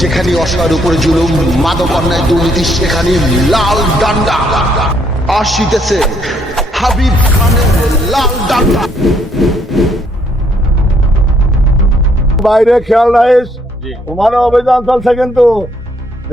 যেখানে অসহায়ের উপরে জুলুম মাদক অন্যায় দুর্নীতি সেখানে লাল ডান্ডা। আসিতেছে হাবিব খানের লাল ডান্ডা। বাইরে খেয়াল রাখিস তোমার অভিযান চলছে কিন্তু।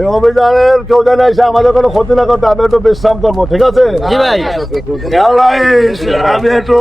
এই অভিযানের কেউ জানে এসে আমাদের কোনো ক্ষতি না করতে আমি একটু বিশ্রাম করব ঠিক আছে? খেয়াল রাখিস আমি একটু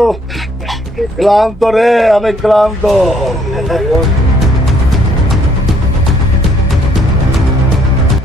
ক্লান্ত রে আমি ক্লান্ত।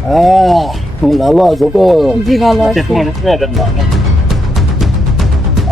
হ্যাঁ ভালো আছো তো জি ভালো আছি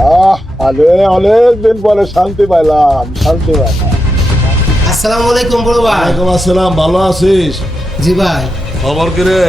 আহ আরে অনেক দিন পরে শান্তি পাইলাম শান্তি পাইলাম আসসালামু আলাইকুম বড় ভাই। ওয়ালাইকুম আসসালাম ভালো আছিস? জি ভাই। খবর কি রে?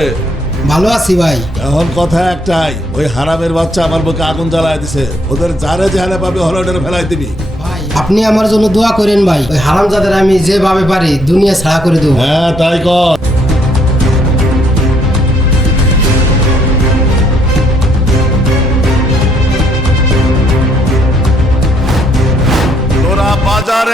ভালো আছি ভাই। এখন কথা একটাই ওই হারামের বাচ্চা আমার বুকে আগুন জ্বালায় দিছে। ওদের যারে যেখানে পাবে হলডের ফেলাই দিবি। ভাই আপনি আমার জন্য দোয়া করেন ভাই। ওই হারামজাদের আমি যেভাবে পারি দুনিয়া ছাড়া করে দেবো। হ্যাঁ তাই কর।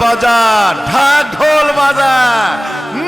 বাজার, ঢাক ঢোল বাজার।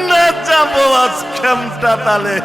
নাচাবো আজ খেমটা তালে।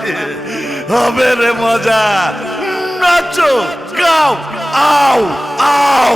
হবে রে মজা। নাচো, গাও, আও আও।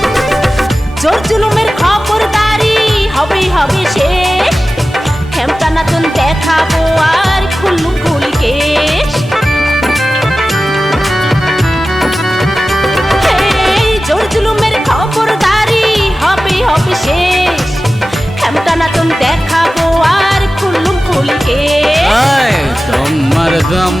তোমার দম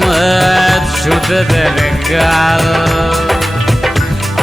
সুদের গাল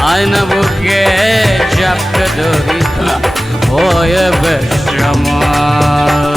আয়না বুকে চাপকে ধরি হয়ে বেশ আমার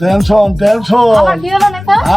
টেনশন টেনশন।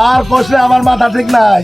আর কষলে আমার মাথা ঠিক নাই।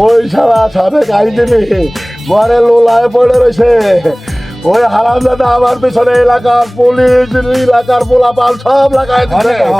ওই সারা সাবেক আইনজীবী ঘরে লোলায় পড়ে রয়েছে ওই হারাম দাদা আমার পিছনে এলাকার পুলিশ এলাকার পোলাপাল সব লাগাই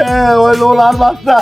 হ্যাঁ, ওই লোলার বাচ্চা।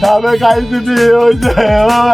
সাবেক আইনজীবী ওই যে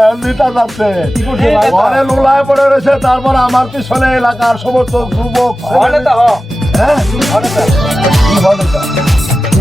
এমনিটা যাচ্ছে। ঘরে লোলায় পড়ে রয়েছে তারপর আমার পিছনে এলাকার সমস্ত যুবক হ্যাঁ?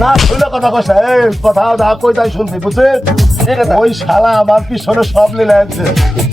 না শুনে কথা কইছে। এই কথা দা কই তাই শুনছি বুঝছেন? ওই শালা আমার পিছনে সব লিলে আছে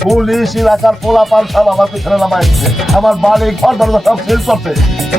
পুলিশ এলাকার পোলাপাল সব আমার পিছনে নামাইছে আমার বাড়ি ঘর দরজা সব সিল করছে।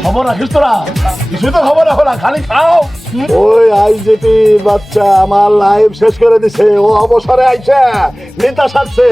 খবর রাখিস তোরা? কিছুই তো খবর রাখো না খালি খাও। ওই আইজিপি বাচ্চা আমার লাইফ শেষ করে দিছে ও অবসরে আইছে নেতা সাজছে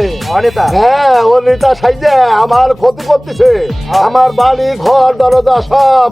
নেতা হ্যাঁ ও নেতা সাইজে আমার ক্ষতি করতেছে। আমার বাড়ি ঘর দরজা সব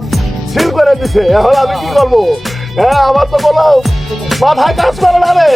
সিল করে দিছে। এখন আমি কি করব? হ্যাঁ আমার তো বলো মাথায় কাজ করে না রে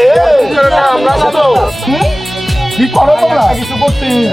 কি করো তোমরা কিছু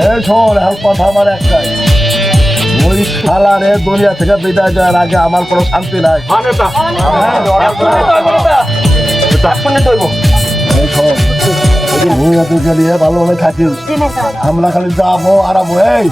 এই শোন এখন কথা আমার একটাই ওই শালারে দুনিয়া থেকে বিদায় আগে কোনো শান্তি নাই আমরা খালি যাব আরামো এই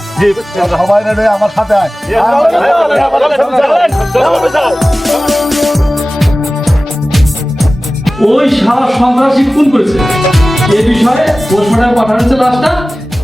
সবাই আমার সাথে আয় ওই সারা সন্ত্রাসী খুন করেছে। এ বিষয়ে পোস্টমর্টম পাঠানো হচ্ছে লাশটা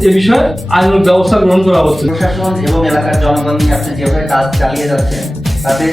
এ বিষয়ে আইনগত ব্যবস্থা গ্রহণ করা হচ্ছে। প্রশাসন এবং এলাকার জনগণ আপনি যেভাবে কাজ চালিয়ে যাচ্ছেন তাতে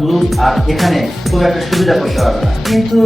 গ্রুপ আর এখানে খুব একটা সুবিধা করতে পারবে না। কিন্তু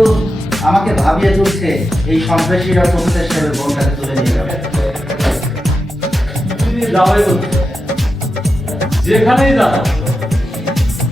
আমাকে ভাবিয়ে তুলছে এই সন্ত্রাসীরা প্রফেসর সাহেবের বোনটাকে তুলে নিয়ে যাবে। যেখানেই যাও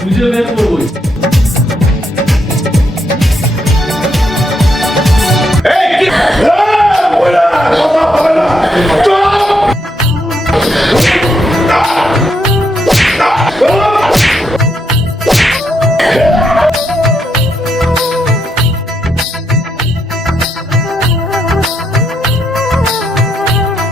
খুঁজে বের করবোই।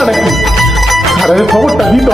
ঘটনা নাকি? আরে খবরটা দিত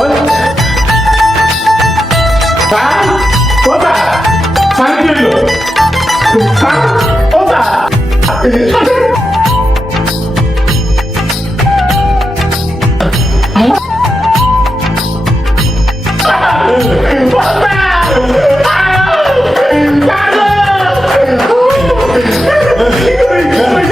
কথা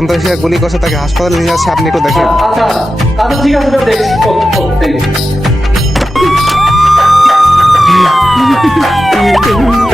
সন্ত্রাসীরা গুলি করছে তাকে হাসপাতালে নিয়ে যাচ্ছে আপনি একটু দেখেন আচ্ছা আচ্ছা ঠিক আছে দেখছি ও, ও, দেখি।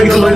সবাই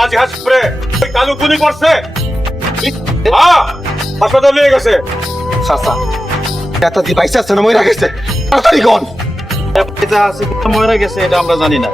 প্রত্যেকটা কাজ হাস করে ওই কালু গুলি করছে। হ্যাঁ হাসপাতাল নিয়ে গেছে। দি বাইসা আছে না মইরা গেছে। তাড়াতাড়ি গন এটা আছে মরে গেছে এটা আমরা জানি না।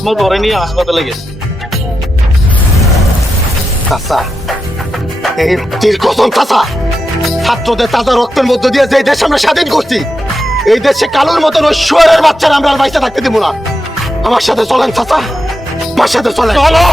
আমার ধরে নিয়ে হাসপাতালে গেছে। চাচা এই তীর কসম চাচা ছাত্রদের তাজা রক্তের মধ্য দিয়ে যে দেশ আমরা স্বাধীন করছি এই দেশে কালোর মতন ওই শুয়ারের বাচ্চারা আমরা আর বাইসা থাকতে দেবো না। আমার সাথে চলেন চাচা আমার সাথে চলেন চলো